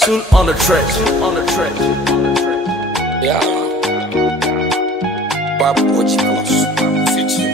Soon on the track, on the track. Yeah. Papo Chicos. Fiti.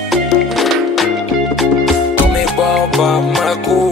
Tome Baba Marco.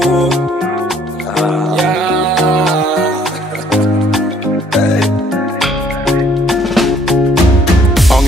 Yeah.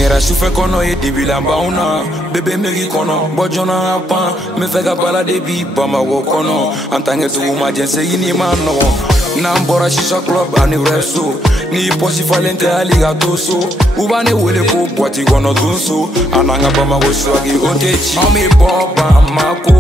Yɛrɛ sufɛ kɔnɔ ye dibilanbaw na bebe megi kɔnɔ bɔ jɔna ka pan n bɛ bala de bi bamako kɔnɔ an tankɛ tugu ma jɛn segini ma nɔgɔ n'an bɔra shisha club ani resto ni pɔsi falen tɛ hali ka to so u b'a ne wele ko bɔti kɔnɔ donso an n'an ka bamako suwagi o tɛ ci anw bɛ bɔ bamako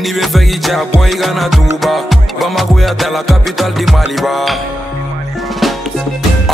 n'i bɛ fɛ k'i ja bɔ i kana tuguba bamako ya ta la capitale di maliba.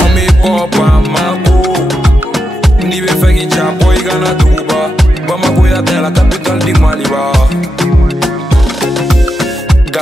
Anw bɛ bɔ bamako n'i bɛ fɛ k'i ja bɔ i kana tuguba bamako ya ta la capitale di maliba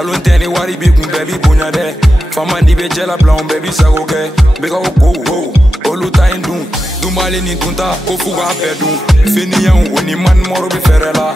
galon tɛ ni wari b'i kun bɛɛ b'i bonya dɛ fama n'i bɛ jɛla bila anw bɛɛ b'i sago kɛ bɛkaw ko ho olu ta ye dun. Dunbali ni dunta ko f'u k'a bɛɛ dun. Feniyanw o ni manimɔrɔ bɛ fɛrɛ la.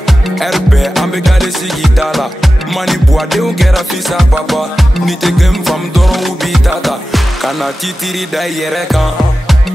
Ɛri bɛɛ an bɛ gale sigi da la. Mani buwadenw kɛra fisa papa. Ni tɛ kɛ n faamu dɔrɔn u b'i ta ta ka na titiri da i yɛrɛ kan.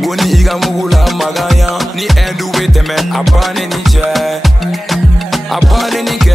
Ko ni i ka mugu la magan yan. Ni ɛndu bɛ tɛmɛ a bannen ni cɛ a bannen ni kɛ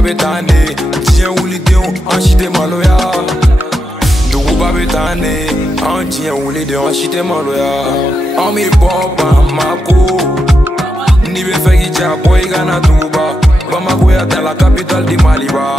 duguba bɛ taa ne diɲɛ wulidenw an tɛ maloya. Duguba bɛ taa ne an diɲɛ wulidenw an si tɛ maloya. An bɛ bɔ bamako n'i bɛ fɛ k'i ja bɔ i kana duguba bamako ya ta la capitale di maliba.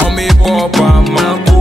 An bɛ bɔ bamako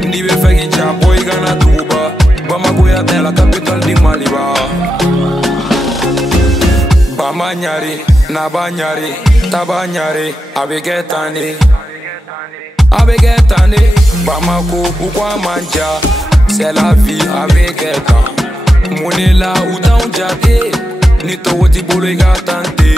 n'i bɛ fɛ k'i ja bɔ i kana duguba bamako ya ta la capitale di maliba bama ɲari naba ɲari taba ɲari a bɛ kɛ tan de a bɛ kɛ tan de bamako u ko a man ja c'est la vie a bɛ kɛ tan mun de la u t'anw jate ni togo t'i bolo i ka tan te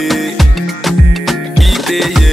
i tɛ ye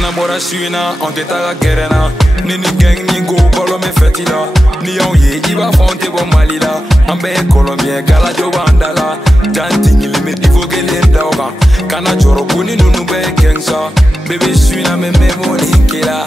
n'a bɔra su in na anw tɛ taga gɛrɛ na ni ni gɛng ni ko bɔlɔ bɛ fɛti la ni y'anw ye i b'a fɔ anw tɛ mali la an bɛɛ kɔlɔnbiɲɛ galajo b'an da la jan tingili bɛ difo kelen da o kan kana jɔrɔ ko ni ninnu bɛɛ gɛng sa bɛɛ bɛ su in na mɛ mɛ bɔ nin kela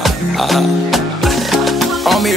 anw bɛ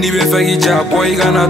n'i bɛ fɛ ja bɔ i kana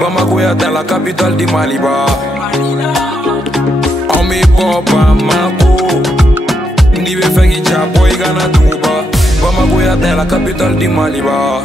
bamako ya ta la capitale di maliba. Anw bɛ bɔ bamako n'i bɛ fɛ k'i la capitale di maliba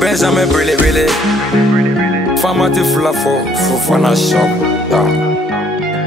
benjamin belebele fama tɛ fila shop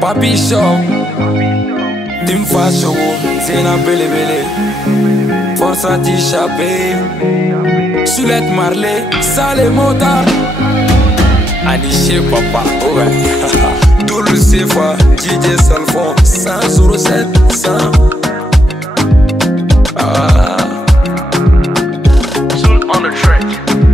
papi shop timfa sogo zena belebele forsa ti chape Soulette Marley, Sale Mota. Ani chez papa, le CFA, DJ Salfon 100 sur 700